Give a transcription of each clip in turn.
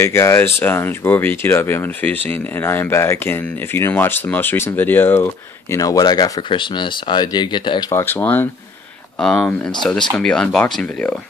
Hey guys, um, it's your boy BTW, I'm defusing, and I am back, and if you didn't watch the most recent video, you know, what I got for Christmas, I did get the Xbox One, um, and so this is going to be an unboxing video.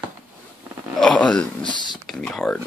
Oh, this is going to be hard.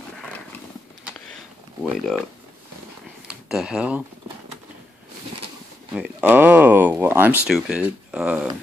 Wait up. The hell? Wait, oh, well, I'm stupid, uh,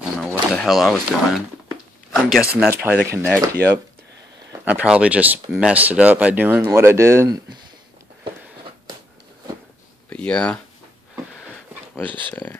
I don't know what the hell I was doing. I'm guessing that's probably the Kinect, yep. I probably just messed it up by doing what I did. But yeah. What does it say?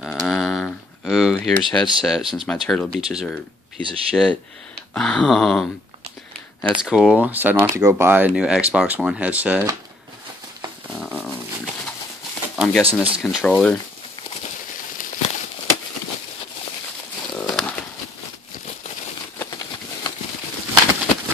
Uh, oh, here's headset since my Turtle Beaches are piece of shit. Um, that's cool. So I don't have to go buy a new Xbox One headset. Um, I'm guessing this controller.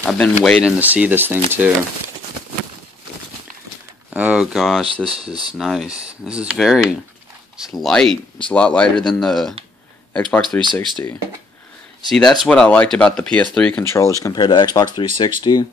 I've been waiting to see this thing too. Oh gosh, this is nice. This is very, it's light. It's a lot lighter than the Xbox 360. See, that's what I liked about the PS3 controllers compared to Xbox 360.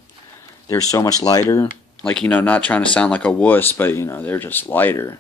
They're so much lighter. Like, you know, not trying to sound like a wuss, but, you know, they're just lighter.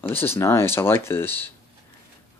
Well, this is nice. I like this.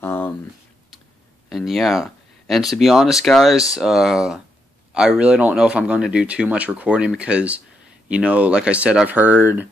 Um, and yeah. And to be honest, guys, uh, I really don't know if I'm going to do too much recording because, you know, like I said, I've heard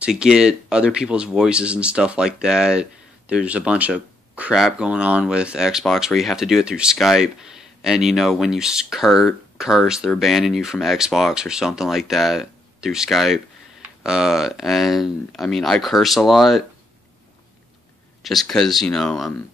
to get other people's voices and stuff like that, there's a bunch of crap going on with Xbox where you have to do it through Skype. And, you know, when you cur- curse, they're banning you from Xbox or something like that through Skype. Uh, and, I mean, I curse a lot just because, you know, I'm,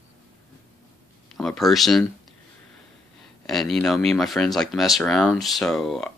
I'm a person and you know me and my friends like to mess around so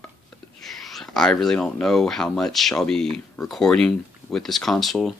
i really don't know how much i'll be recording with this console.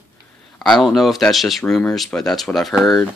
I don't know if that's just rumors but that's what i've heard.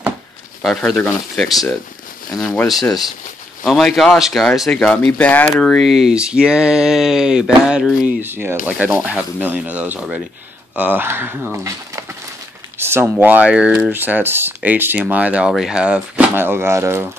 But i've heard they're going to fix it. And then what is this? Oh my gosh guys they got me batteries. Yay batteries. Yeah like i don't have a million of those already. Uh, some wires that's hdmi that i already have my elgato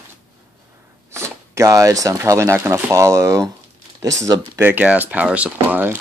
guides I'm probably not going to follow. This is a big ass power supply.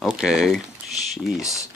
Okay, jeez.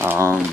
Um,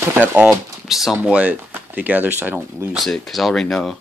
put that all somewhat together so I don't lose it because I already know.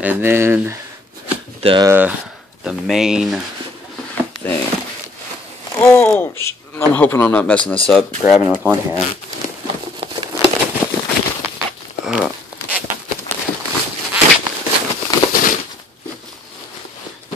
And then the the main thing. Oh, I'm hoping I'm not messing this up. Grabbing it with one hand.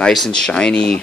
Nice and shiny.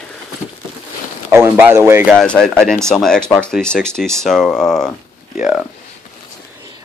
Oh, and by the way, guys, I, I didn't sell my Xbox 360, so, uh, yeah.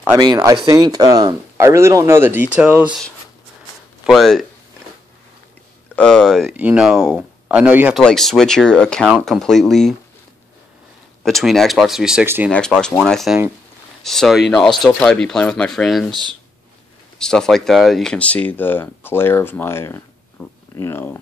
I mean, I think, um, I really don't know the details, but, uh, you know, I know you have to, like, switch your account completely between Xbox 360 and Xbox One, I think. So, you know, I'll still probably be playing with my friends, stuff like that. You can see the glare of my, you know,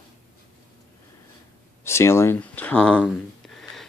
ceiling. Um,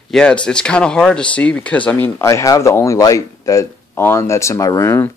yeah, it's it's kind of hard to see because I mean I have the only light that on that's in my room.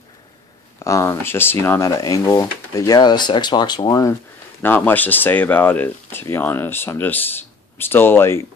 Um, it's just you know I'm at an angle, but yeah, that's the Xbox One. Not much to say about it to be honest. I'm just I'm still like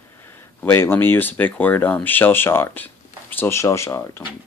wait, let me use the big word. Um, shell shocked. Still shell shocked. I'm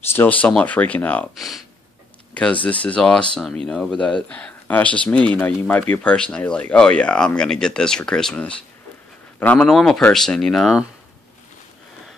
still somewhat freaking out because this is awesome, you know. But that Oh, that's just me. You know, you might be a person that you're like, oh yeah, I'm gonna get this for Christmas, but I'm a normal person, you know.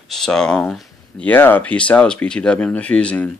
So yeah, peace out. It's BTW defusing.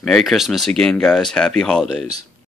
Merry Christmas again, guys. Happy holidays.